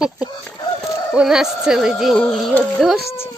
У нас целый день льет дождь.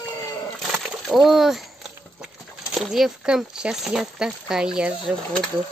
О, девкам, сейчас я такая же буду.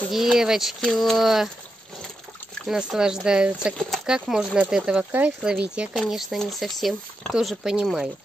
Девочки, о, наслаждаются. Как можно от этого кайф ловить, я, конечно, не совсем тоже понимаю.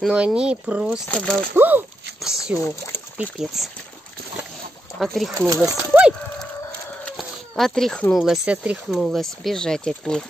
Но они просто бал... Все, пипец. Отряхнулась. Ой! Отряхнулась, отряхнулась. Бежать от них.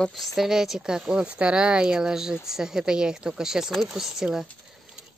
Вот представляете как? Вон вторая ложится. Это я их только сейчас выпустила.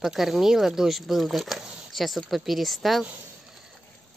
Покормила. Дождь был так. Сейчас вот поперестал.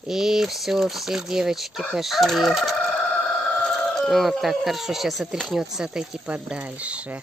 И все, все девочки пошли. Вот так, хорошо, сейчас отряхнется отойти подальше.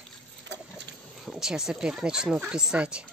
Сейчас опять начнут писать.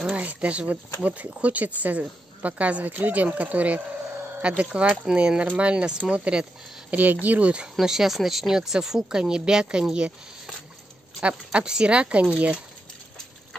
Ой, даже вот, вот хочется показывать людям, которые адекватные, нормально смотрят, реагируют. Но сейчас начнется фуканье, бяканье, об, обсираканье.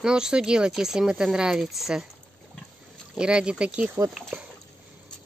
Ну вот что делать, если им это нравится? И ради таких вот...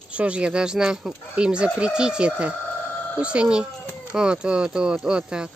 Что же я должна им запретить это? Пусть они... Вот, вот, вот, вот так.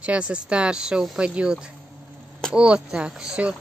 Сейчас и старше упадет. Вот так, все.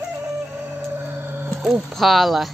Упала.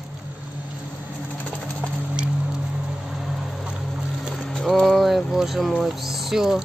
Ой, боже мой, все.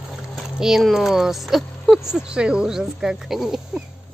И нос. Слушай, ужас, как они.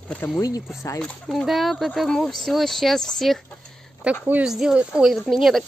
Потому и не кусают. Да, потому все, сейчас всех такую сделают. Ой, вот меня так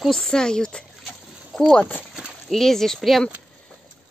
кусают. Кот, лезешь прям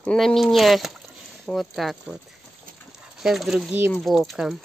на меня. Вот так вот. Сейчас другим боком.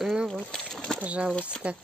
Ну вот, пожалуйста.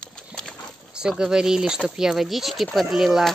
Все говорили, чтоб я водички подлила.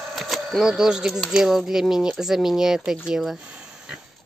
Но дождик сделал для меня, за меня это дело.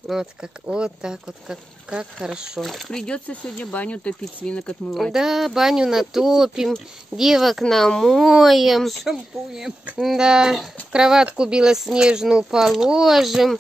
Вот как, вот так вот, как, как хорошо. Придется сегодня баню топить, свинок отмывать. Да, баню натопим, девок намоем. Шампунем. Да, кроватку белоснежную положим.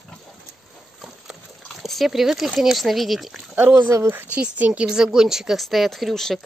Все привыкли, конечно, видеть розовых, чистеньких в загончиках стоят хрюшек.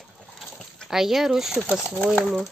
А я рощу по-своему.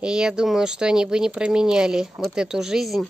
И я думаю, что они бы не променяли вот эту жизнь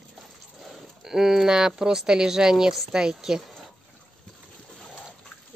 на просто лежание в стайке.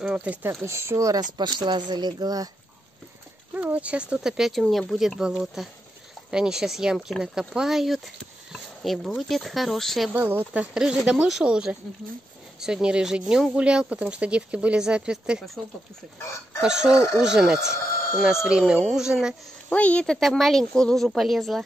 Вот и так еще раз пошла, залегла. Ну вот сейчас тут опять у меня будет болото. Они сейчас ямки накопают. И будет хорошее болото. Рыжий домой шел уже? Угу. Сегодня Рыжий днем гулял, потому что девки были заперты. Пошел покушать. Пошел ужинать. У нас время ужина. Ой, это там маленькую лужу полезла.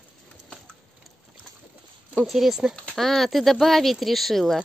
Интересно. А, ты добавить решила?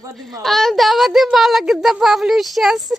Воды мало. А, да, воды мало, добавлю сейчас.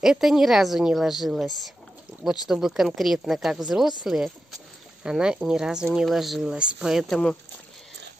Это ни разу не ложилось. Вот чтобы конкретно как взрослые, она ни разу не ложилась. Поэтому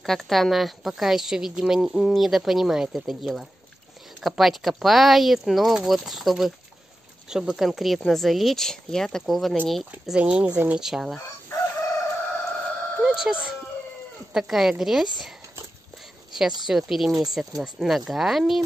как-то она пока еще, видимо, недопонимает это дело. Копать копает, но вот чтобы, чтобы конкретно залечь, я такого на ней, за ней не замечала. Ну, сейчас такая грязь. Сейчас все перемесят ногами.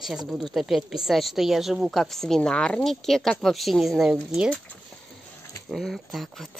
Сейчас будут опять писать, что я живу как в свинарнике, как вообще не знаю где. Вот так вот.